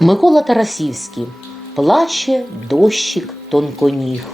Микола Тарасівський плаче дощик тонконіг.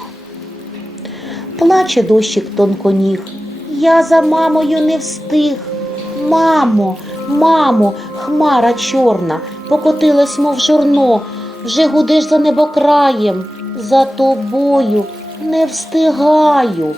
Плаче дощик тонконіг. Я за мамою не встиг. Мамо, мамо, хмара чорна, покотилась, мов жорно, вже гудеш за небокраєм, за тобою не встигаю.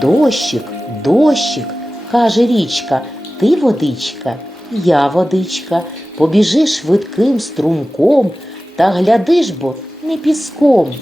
Дощик, дощик, каже річка, ти водичка, я водичка, побіжи швидким струмком, та глядиш бо не піском.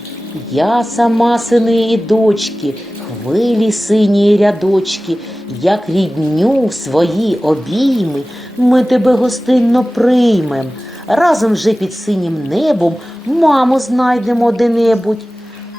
Я сама сини і дочки, хвилі сині рядочки, як рідню свої обійми, ми тебе гостинно приймем. Разом вже під синім небом маму знайдемо де-небудь.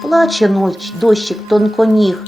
Плаче ноч дощик тонконіг,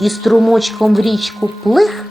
і струмочком в річку плих.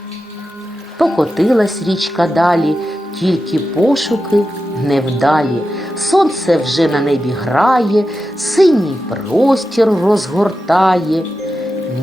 Покотилась річка далі, тільки пошуки невдалі. Сонце вже на небі грає, синій простір розгортає.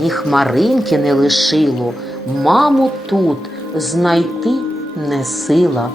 Ні хмаринки не лишило, маму тут знайти не сила.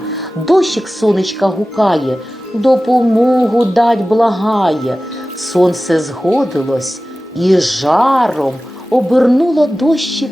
Дощик сонечка гукає, допомогу дать благає. Сонце згодилось і жаром обернуло дощик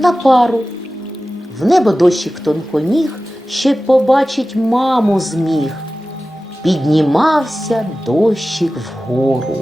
на пару. В небо дощик тонконіг, ще побачить маму зміг. Піднімався дощик вгору,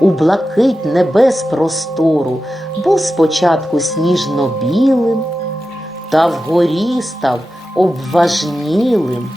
у блакить небес простору, був спочатку сніжно-білим, та вгорі став обважнілим,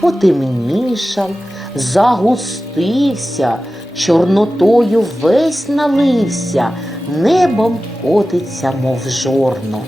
потемнішав, загустився, чорнотою весь налився, небом котиться, мов жорно,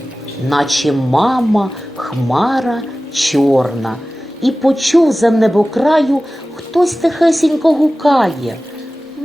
наче мама хмара чорна. І почув за небокраю хтось тихесенько гукає.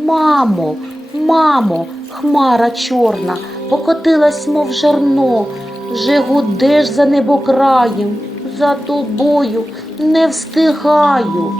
Мамо, мамо, хмара чорна, покотилась, мов жарно, вже гудеш за небокраєм, за тобою не встигаю.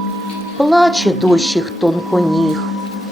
Плаче дощик тонконіг,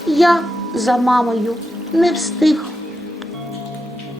я за мамою не встиг.